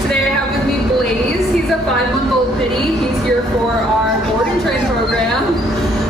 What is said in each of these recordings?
Today I have with me Blaze. He's a five-month-old pitty. He's here for our board and train program.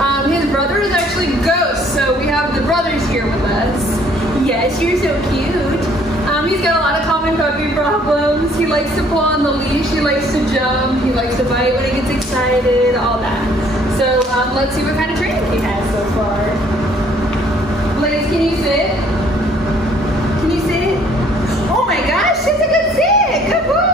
Um, his brother is actually Ghost, so we have the brothers here with us. Yes, you're so cute. Um, he's got a lot of common puppy problems. He likes to pull on the leash. He likes to jump. He likes to bite when he gets excited. All that. So um, let's see what kind of training he has so far. Blaze, can you sit?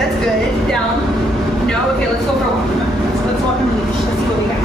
That's good. Down. No? Okay, let's go for a walk. Let's, let's walk on the leash. Let's see what we got.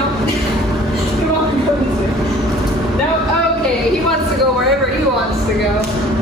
Nope. No, okay. He wants to go wherever he wants to go.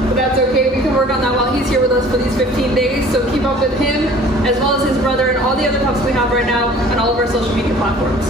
But that's okay. We can work on that while he's here with us for these 15 days. So keep up with him, as well as his brother and all the other pups we have right now on all of our social media platforms.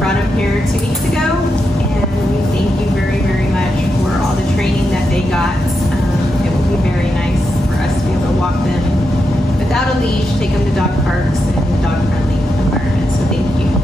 brought him here two weeks ago, and we thank you very, very much for all the training that they got. Um, it will be very nice for us to be able to walk them without a leash, take them to dog parks and dog-friendly environments. So thank you.